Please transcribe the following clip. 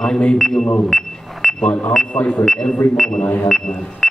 I may be alone, but I'll fight for every moment I have left.